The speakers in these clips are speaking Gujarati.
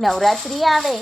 નવરાત્રિ આવે,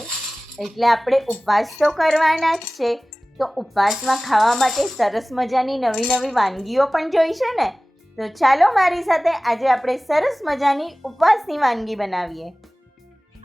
એટલે આપણે ઉપવાસ તો કરવાના જ છે. તો ઉપવાસમાં ખાવા માટે સરસ મજાની નવી નવી વાનગીઓ પણ જોઈશે ને? તો ચાલો મારી સાથે આજે આપણે સરસ મજાની ઉપવાસની વાનગી બનાવીએ.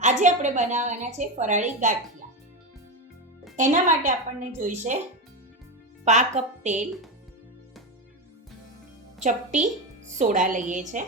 આજે આપણે બનાવવાના છે ફરાળી ગાંઠિયા. એના માટે આપણને જોઈશે પા કપ તેલ, ચપટી સોડા લઈએ છે.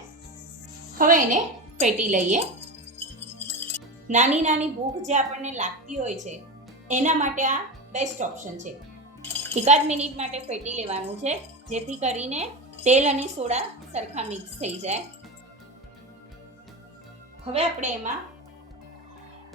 હવે એને ફેટી લઈએ. નાની નાની ભૂખ જે આપણને લાગતી હોય છે, એના માટે આ બેસ્ટ ઓપ્શન છે. એકાદ મિનિટ માટે ફેટી લેવાનું છે, જેથી કરીને તેલ અને સોડા સરખા મિક્સ થઈ જાય. હવે આપણે એમાં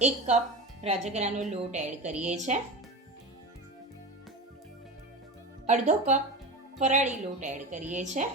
એક કપ રાજગરાનો લોટ એડ કરીએ છીએ અડધો કપ ફરાળી લોટ એડ કરીએ છીએ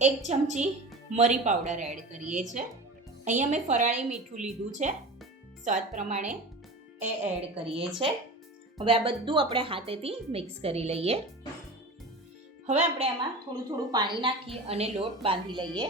એક ચમચી મરી પાવડર એડ કરીએ છીએ અહીંયા મેં ફરાળી મીઠું લીધું છે. સ્વાદ પ્રમાણે એ એડ કરીએ છીએ હવે આ બધું આપણે હાથેથી મિક્સ કરી લઈએ. હવે આપણે એમાં થોડું થોડું પાણી નાખી અને લોટ બાંધી લઈએ.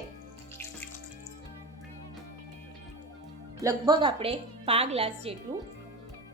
લગભગ આપણે પાંચ ગ્લાસ જેટલું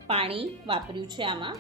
પાણી વાપર્યું છે આમાં.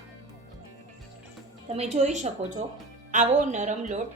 તમે જોઈ શકો છો, આવો નરમ લોટ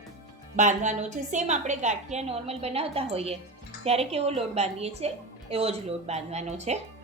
બાંધવાનો છે. સેમ આપણે ગાંઠિયા નોર્મલ બનાવતા હોઈએ, ત્યારે કેવો લોટ બાંધીએ છીએ? એવો જ લોટ બાંધવાનો છે.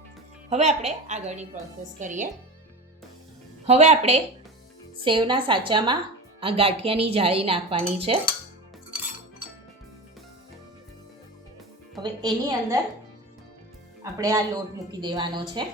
હવે આપણે આગળની પ્રોસેસ કરીએ. હવે આપણે સેવના સાચામાં આ ગાંઠિયાની જાળી નાખવાની છે. હવે એની અંદર આપણે આ લોટ મૂકી દેવાનો છે.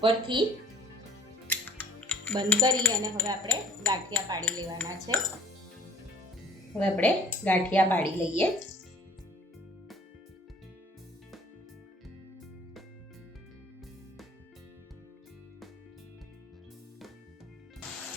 પરથી બંધ કરી અને હવે આપણે ગાંઠિયા પાડી લેવાના છે. હવે આપણે ગાંઠિયા પાડી લઈએ.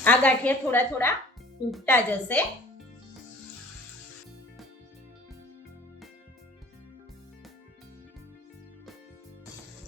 આ ગાંઠિયા થોડા થોડા તૂટતા જશે.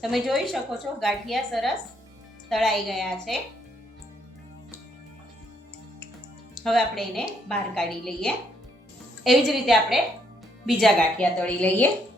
તમે જોઈ શકો છો ગાંઠિયા સરસ તળાઈ ગયા છે. હવે આપણે એને બહાર કાઢી લઈએ. એવી જ રીતે આપણે બીજા ગાંઠિયા તળી લઈએ.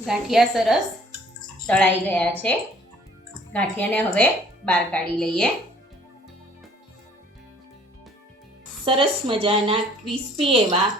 ગાંઠિયા સરસ તળાઈ ગયા છે. ગાંઠિયાને હવે બહાર કાઢી લઈએ. સરસ મજાના ક્રિસ્પી એવા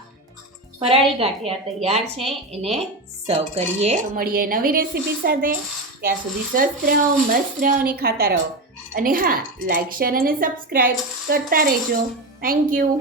ફરાળી ગાંઠિયા તૈયાર છે. એને સર્વ કરીએ. મળીએ નવી રેસીપી સાથે. ત્યાં સુધી સ્વસ્થ રહો, મસ્ત રહો અને ખાતા રહો. અને હા લાઇક શેર અને સબસ્ક્રાઈબ કરતા રહેજો. Thank you.